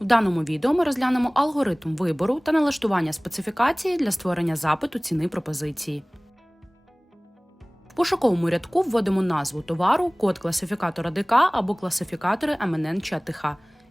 В даному відео ми розглянемо алгоритм вибору та налаштування специфікації для створення запиту ціни пропозиції. В пошуковому рядку вводимо назву товару, код класифікатора ДК або класифікатори МНН чи АТХ,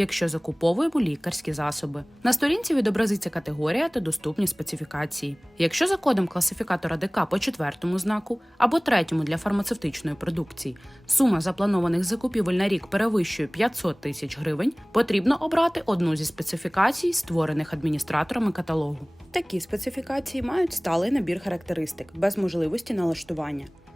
якщо закуповуємо лікарські засоби. На сторінці відобразиться категорія та доступні специфікації. Якщо за кодом класифікатора ДК по четвертому знаку або третьому для фармацевтичної продукції сума запланованих закупівель на рік перевищує 500 тисяч гривень, потрібно обрати одну зі специфікацій, створених адміністраторами каталогу. Такі специфікації мають сталий набір характеристик без можливості налаштування.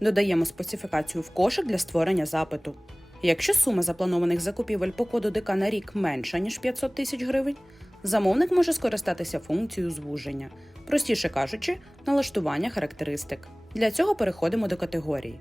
Додаємо специфікацію в кошик для створення запиту. Якщо сума запланованих закупівель по коду ДК на рік менша ніж 500 тисяч гривень, замовник може скористатися функцією звуження, простіше кажучи, налаштування характеристик. Для цього переходимо до категорії.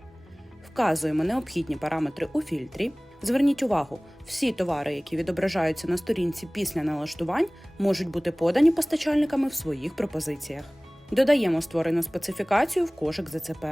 Вказуємо необхідні параметри у фільтрі. Зверніть увагу, всі товари, які відображаються на сторінці після налаштувань, можуть бути подані постачальниками в своїх пропозиціях. Додаємо створену специфікацію в кошик ЗЦП.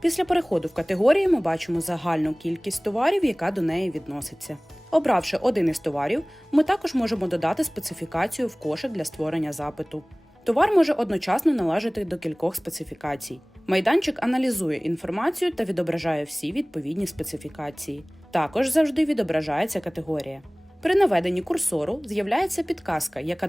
Після переходу в категорії ми бачимо загальну кількість товарів, яка до неї відноситься. Обравши один із товарів, ми також можемо додати специфікацію в кошик для створення запиту. Товар може одночасно належати до кількох специфікацій. Майданчик аналізує інформацію та відображає всі відповідні специфікації. Також завжди відображається категорія. При наведенні курсору з'являється підказка, яка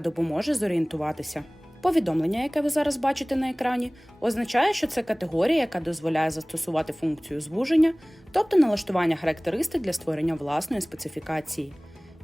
допоможе зорієнтуватися. Повідомлення, яке ви зараз бачите на екрані, означає, що це категорія, яка дозволяє застосувати функцію звуження, тобто налаштування характеристик для створення власної специфікації.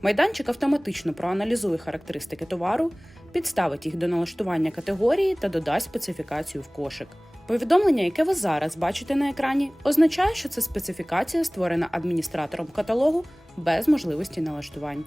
Майданчик автоматично проаналізує характеристики товару, підставить їх до налаштування категорії та додасть специфікацію в кошик. Повідомлення, яке ви зараз бачите на екрані, означає, що це специфікація створена адміністратором каталогу без можливості налаштувань.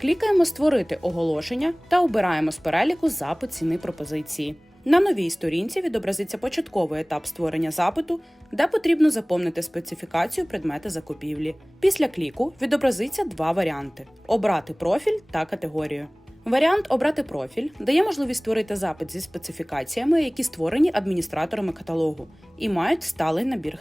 Клікаємо Створити оголошення та обираємо з переліку запит ціни пропозиції. На новій сторінці відобразиться початковий етап створення запиту, де потрібно заповнити специфікацію предмети закупівлі. Після кліку відобразиться два варіанти: обрати профіль та категорію. Варіант Обрати профіль дає можливість створити запит зі специфікаціями, які створені адміністраторами каталогу і мають сталий набір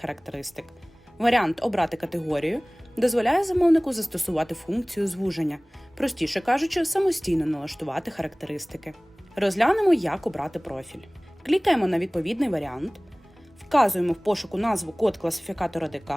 характеристик. Варіант Обрати категорію дозволяє замовнику застосувати функцію звуження, простіше кажучи, самостійно налаштувати характеристики. Розглянемо, як обрати профіль. Клікаємо на відповідний варіант, вказуємо в пошуку назву код класифікатора ДК,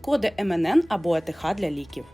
коди МНН або АТХ для ліків.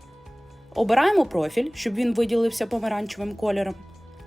Обираємо профіль, щоб він виділився помаранчевим кольором.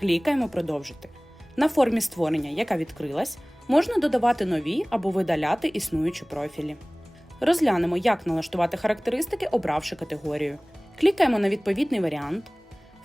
Клікаємо Продовжити. На формі створення, яка відкрилась, можна додавати нові або видаляти існуючі профілі. Розглянемо, як налаштувати характеристики, обравши категорію. Клікаємо на відповідний варіант,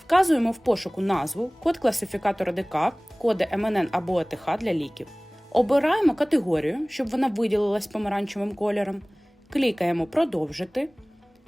вказуємо в пошуку назву, код класифікатора ДК, коди МНН або АТХ для ліків. Обираємо категорію, щоб вона виділилась помаранчевим кольором. Клікаємо Продовжити.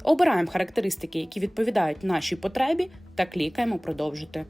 Обираємо характеристики, які відповідають нашій потребі, та клікаємо Продовжити.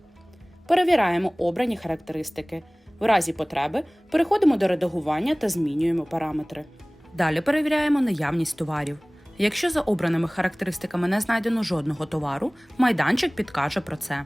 Перевіряємо обрані характеристики. В разі потреби переходимо до редагування та змінюємо параметри. Далі перевіряємо наявність товарів. Якщо за обраними характеристиками не знайдено жодного товару, майданчик підкаже про це.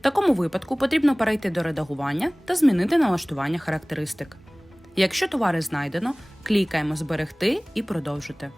В такому випадку потрібно перейти до редагування та змінити налаштування характеристик. Якщо товари знайдено, клікаємо Зберегти і продовжити.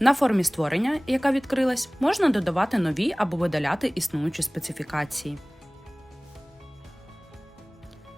На формі створення, яка відкрилась, можна додавати нові або видаляти існуючі специфікації.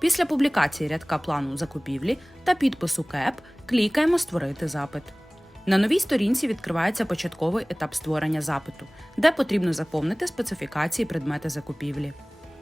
Після публікації рядка плану закупівлі та підпису КЕП клікаємо Створити запит. На новій сторінці відкривається початковий етап створення запиту, де потрібно заповнити специфікації предмети закупівлі.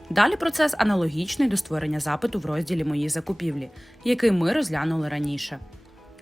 Далі процес аналогічний до створення запиту в розділі Мої закупівлі, який ми розглянули раніше.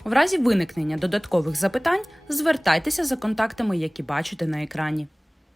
В разі виникнення додаткових запитань звертайтеся за контактами, які бачите на екрані.